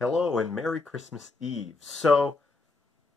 Hello and Merry Christmas Eve. So,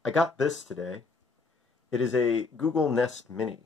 I got this today. It is a Google Nest Mini,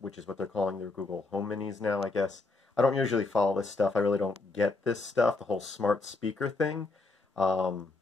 which is what they're calling their Google Home Minis now, I guess. I don't usually follow this stuff. I really don't get this stuff, the whole smart speaker thing. Um,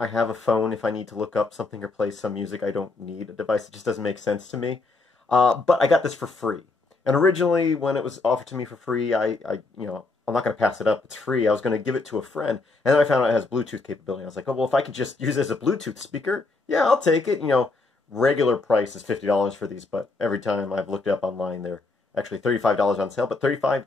I have a phone if I need to look up something or play some music. I don't need a device. It just doesn't make sense to me. Uh, but I got this for free. And originally, when it was offered to me for free, I, I you know, I'm not going to pass it up. It's free. I was going to give it to a friend, and then I found out it has Bluetooth capability. I was like, oh well, if I could just use it as a Bluetooth speaker, yeah, I'll take it. You know, regular price is fifty dollars for these, but every time I've looked it up online, they're actually thirty-five dollars on sale. But thirty-five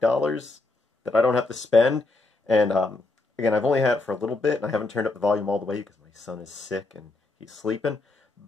dollars that I don't have to spend, and um, again, I've only had it for a little bit, and I haven't turned up the volume all the way because my son is sick and he's sleeping.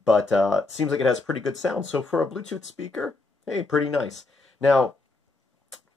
But uh, it seems like it has pretty good sound. So for a Bluetooth speaker, hey, pretty nice. Now,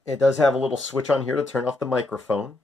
it does have a little switch on here to turn off the microphone.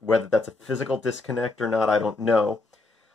Whether that's a physical disconnect or not, I don't know.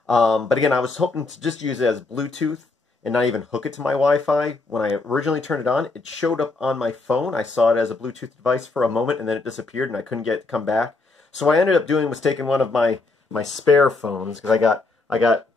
Um, but again, I was hoping to just use it as Bluetooth and not even hook it to my Wi-Fi. When I originally turned it on, it showed up on my phone. I saw it as a Bluetooth device for a moment, and then it disappeared, and I couldn't get it to come back. So what I ended up doing was taking one of my my spare phones because I got I got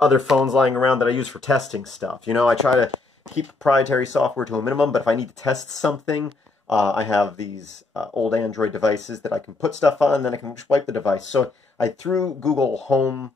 other phones lying around that I use for testing stuff. You know, I try to keep proprietary software to a minimum, but if I need to test something, uh, I have these uh, old Android devices that I can put stuff on, then I can wipe the device. So I threw Google Home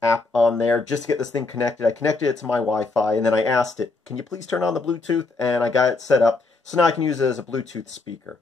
app on there just to get this thing connected. I connected it to my Wi-Fi, and then I asked it, can you please turn on the Bluetooth? And I got it set up. So now I can use it as a Bluetooth speaker.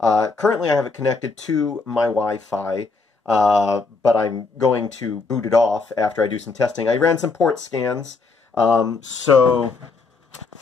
Uh, currently, I have it connected to my Wi-Fi, uh, but I'm going to boot it off after I do some testing. I ran some port scans, um, so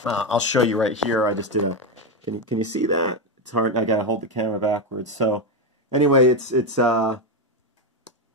uh, I'll show you right here. I just did a can you, can you see that? It's hard. I gotta hold the camera backwards. So anyway, it's it's uh,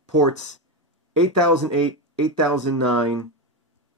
ports 8008, 8009,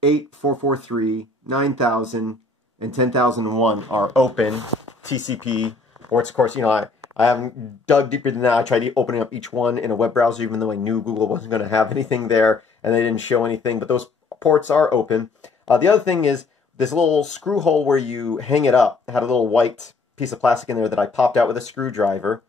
8443, 9000, and 10001 are open TCP ports. Of course, you know I. I haven't dug deeper than that. I tried opening up each one in a web browser, even though I knew Google wasn't going to have anything there, and they didn't show anything. But those ports are open. Uh, the other thing is this little screw hole where you hang it up had a little white piece of plastic in there that I popped out with a screwdriver.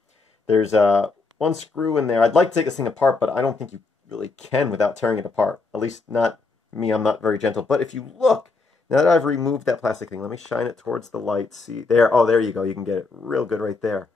There's uh, one screw in there. I'd like to take this thing apart, but I don't think you really can without tearing it apart. At least not me, I'm not very gentle. But if you look, now that I've removed that plastic thing, let me shine it towards the light. See, there, oh, there you go. You can get it real good right there.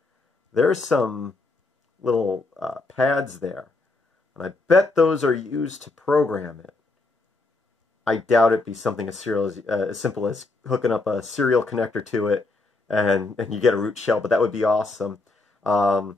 There's some little uh, pads there. And I bet those are used to program it. I doubt it'd be something as, serial as, uh, as simple as hooking up a serial connector to it and, and you get a root shell, but that would be awesome. Um,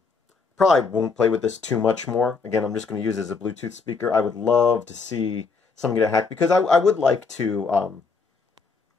probably won't play with this too much more. Again, I'm just going to use as a Bluetooth speaker. I would love to see someone get a hack because I, I would like to um,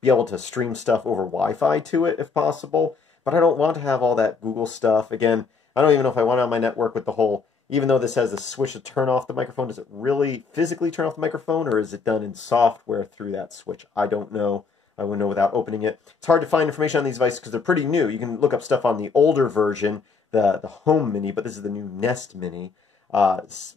be able to stream stuff over Wi-Fi to it if possible, but I don't want to have all that Google stuff. Again, I don't even know if I want on my network with the whole even though this has a switch to turn off the microphone, does it really physically turn off the microphone or is it done in software through that switch? I don't know. I wouldn't know without opening it. It's hard to find information on these devices because they're pretty new. You can look up stuff on the older version, the, the Home Mini, but this is the new Nest Mini. Uh, it's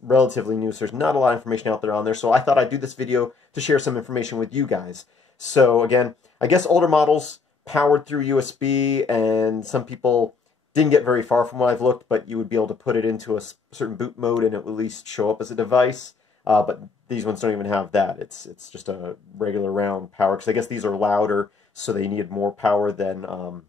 relatively new, so there's not a lot of information out there on there. So I thought I'd do this video to share some information with you guys. So again, I guess older models powered through USB, and some people didn't get very far from what I've looked, but you would be able to put it into a certain boot mode and it would at least show up as a device. Uh, but these ones don't even have that. It's it's just a regular round power because I guess these are louder, so they need more power than um,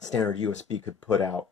standard USB could put out.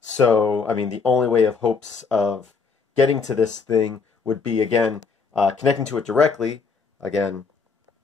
So I mean, the only way of hopes of getting to this thing would be again uh, connecting to it directly. Again,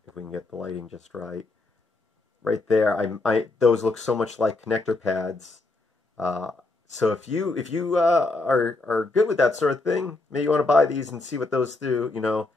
if we can get the lighting just right, right there. I, I those look so much like connector pads uh, so if you if you uh, are are good with that sort of thing, maybe you want to buy these and see what those do. You know,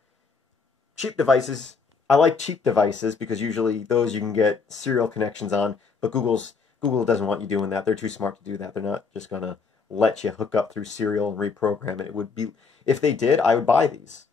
cheap devices. I like cheap devices because usually those you can get serial connections on. But Google's Google doesn't want you doing that. They're too smart to do that. They're not just gonna let you hook up through serial and reprogram it. It would be if they did, I would buy these.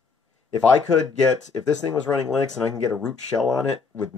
If I could get if this thing was running Linux and I can get a root shell on it with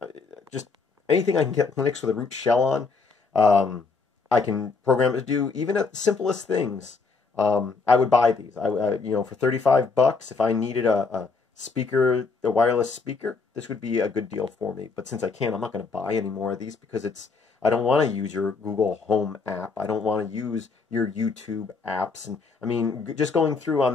uh, just anything I can get Linux with a root shell on. Um, I can program it to do even at the simplest things. Um, I would buy these. I, uh, you know, for 35 bucks, if I needed a, a speaker, a wireless speaker, this would be a good deal for me. But since I can't, I'm not going to buy any more of these because it's I don't want to use your Google Home app. I don't want to use your YouTube apps. And I mean, just going through on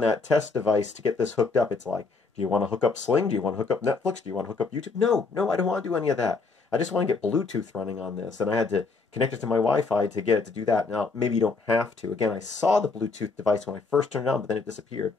that test device to get this hooked up, it's like, do you want to hook up Sling? Do you want to hook up Netflix? Do you want to hook up YouTube? No, no, I don't want to do any of that. I just want to get Bluetooth running on this. And I had to connect it to my Wi Fi to get it to do that. Now, maybe you don't have to. Again, I saw the Bluetooth device when I first turned it on, but then it disappeared.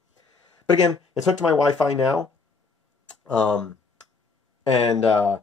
But again, it's hooked to my Wi Fi now. Um, and uh,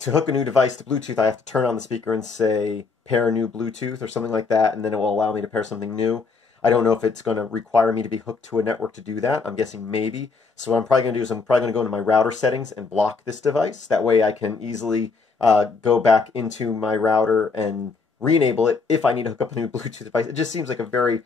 to hook a new device to Bluetooth, I have to turn on the speaker and say pair new Bluetooth or something like that, and then it will allow me to pair something new. I don't know if it's going to require me to be hooked to a network to do that. I'm guessing maybe. So what I'm probably going to do is I'm probably going to go into my router settings and block this device. That way I can easily uh, go back into my router and re-enable it if I need to hook up a new Bluetooth device. It just seems like a very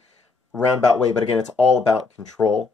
roundabout way, but again, it's all about control.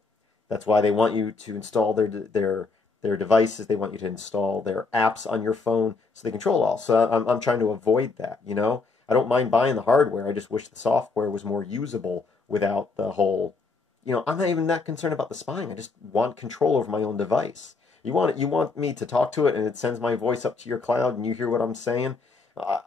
That's why they want you to install their their their devices. They want you to install their apps on your phone so they control all. So I'm, I'm trying to avoid that, you know? I don't mind buying the hardware. I just wish the software was more usable without the whole, you know, I'm not even that concerned about the spying. I just want control over my own device. You want you want me to talk to it and it sends my voice up to your cloud and you hear what I'm saying. Uh,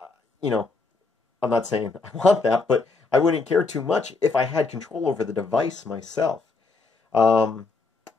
you know, I'm not saying I want that, but I wouldn't care too much if I had control over the device myself. Um,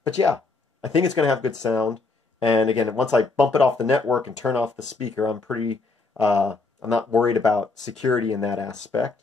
but yeah, I think it's going to have good sound. And again, once I bump it off the network and turn off the speaker, I'm pretty, uh, I'm not worried about security in that aspect.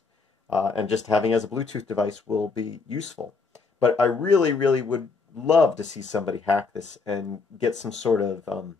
Uh, and just having as a Bluetooth device will be useful. But I really, really would love to see somebody hack this and get some sort of, um,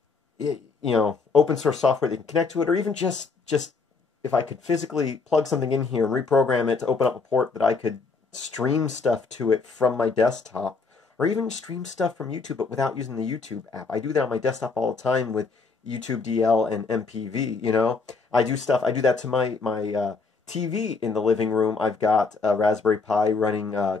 you know, open source software that can connect to it, or even just, just if I could physically plug something in here and reprogram it to open up a port that I could stream stuff to it from my desktop or even stream stuff from YouTube, but without using the YouTube app. I do that on my desktop all the time with YouTube DL and MPV. You know, I do stuff. I do that to my my uh, TV in the living room. I've got a Raspberry Pi running uh,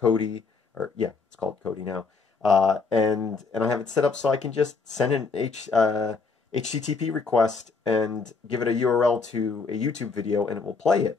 Kodi, or yeah, it's called Kodi now, uh, and and I have it set up so I can just send an H. HTTP uh, request and give it a URL to a YouTube video and it will play it.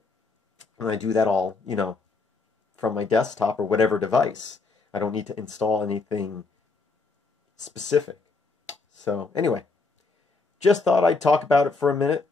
And I do that all, you know, from my desktop or whatever device. I don't need to install anything specific. So anyway, just thought I'd talk about it for a minute.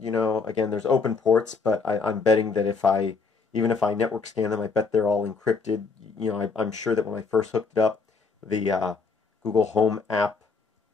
You know, again, there's open ports, but I, am betting that if I, even if I network scan them, I bet they're all encrypted. You know, I, am sure that when I first hooked it up, the uh, Google Home app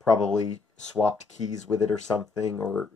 probably swapped keys with it or something, or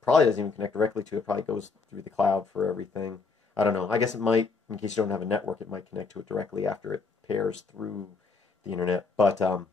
probably doesn't even connect directly to it. Probably goes through the cloud for everything. I don't know. I guess it might, in case you don't have a network, it might connect to it directly after it pairs through the internet. But um,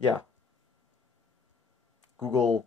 yeah, Google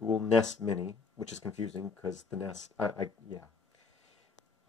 Google Nest Mini, which is confusing because the Nest, I, I yeah,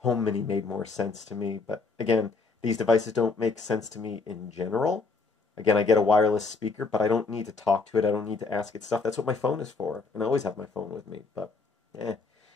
Home Mini made more sense to me. But again, these devices don't make sense to me in general. Again, I get a wireless speaker, but I don't need to talk to it. I don't need to ask it stuff. That's what my phone is for, and I always have my phone with me. But, eh.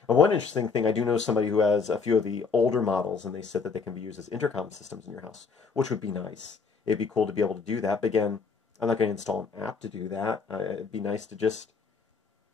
And one interesting thing, I do know somebody who has a few of the older models, and they said that they can be used as intercom systems in your house, which would be nice. It'd be cool to be able to do that. But again, I'm not going to install an app to do that. Uh, it'd be nice to just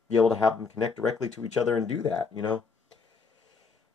be able to have them connect directly to each other and do that, you know?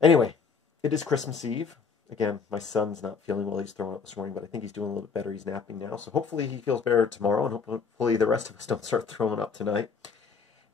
Anyway, it is Christmas Eve. Again, my son's not feeling well. He's throwing up this morning, but I think he's doing a little bit better. He's napping now. So hopefully he feels better tomorrow, and hopefully the rest of us don't start throwing up tonight.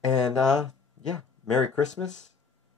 And uh, yeah, Merry Christmas.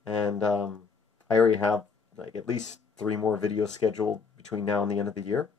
And um, I already have like at least three more videos scheduled between now and the end of the year.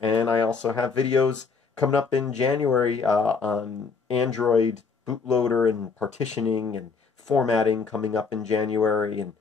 And I also have videos coming up in January uh, on Android bootloader and partitioning and formatting coming up in January. And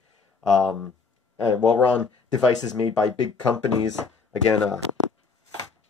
um, uh, while we're on devices made by big companies, again, uh,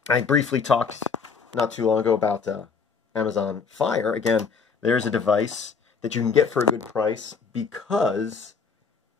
I briefly talked not too long ago about uh, Amazon Fire. Again, there's a device that you can get for a good price because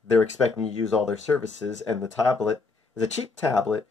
they're expecting you to use all their services, and the tablet is a cheap tablet,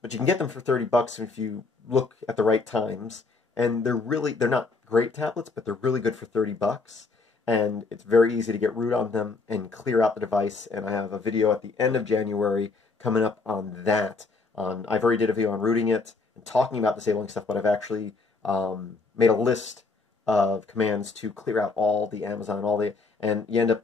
but you can get them for 30 bucks if you look at the right times. And they're really, they're not great tablets, but they're really good for 30 bucks. And it's very easy to get root on them and clear out the device. And I have a video at the end of January coming up on that. I've already did a video on rooting it and talking about disabling stuff, but I've actually um, made a list of commands to clear out all the Amazon, all the, and you end up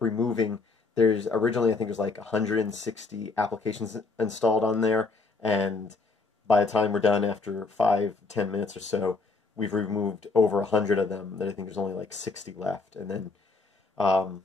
removing there's originally I think there's like 160 applications installed on there, and by the time we're done after five ten minutes or so, we've removed over 100 of them. That I think there's only like 60 left, and then um,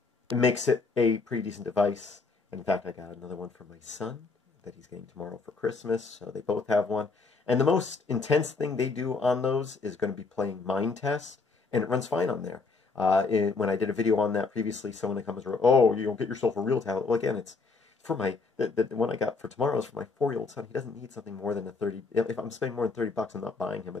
it makes it a pretty decent device. In fact, I got another one for my son that he's getting tomorrow for Christmas, so they both have one. And the most intense thing they do on those is going to be playing Minetest, and it runs fine on there. Uh, it, when I did a video on that previously, someone comments wrote, "Oh, you don't get yourself a real tablet." Well, again, it's for my the, the one I got for tomorrow is for my four year old son. He doesn't need something more than a thirty. If I'm spending more than thirty bucks, I'm not buying him a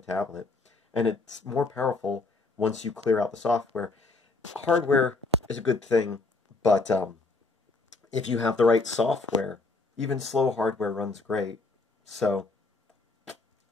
tablet, and it's more powerful once you clear out the software. Hardware is a good thing, but um, if you have the right software, even slow hardware runs great. So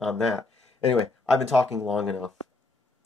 on that. Anyway, I've been talking long enough.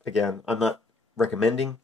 Again, I'm not recommending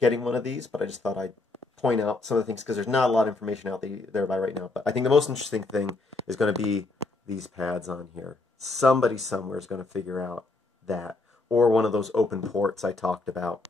getting one of these, but I just thought I'd point out some of the things because there's not a lot of information out there by right now. But I think the most interesting thing is going to be these pads on here. Somebody somewhere is going to figure out that, or one of those open ports I talked about.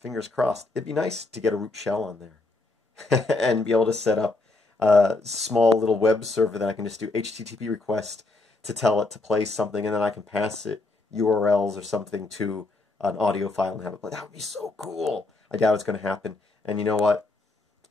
Fingers crossed. It'd be nice to get a root shell on there and be able to set up a small little web server that I can just do HTTP request to tell it to play something, and then I can pass it URLs or something to an audio file and have it play. That would be so cool. I doubt it's going to happen. And you know what?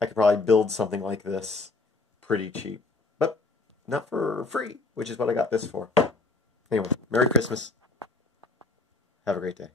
I could probably build something like this pretty cheap. But not for free, which is what I got this for. Anyway, Merry Christmas. Have a great day.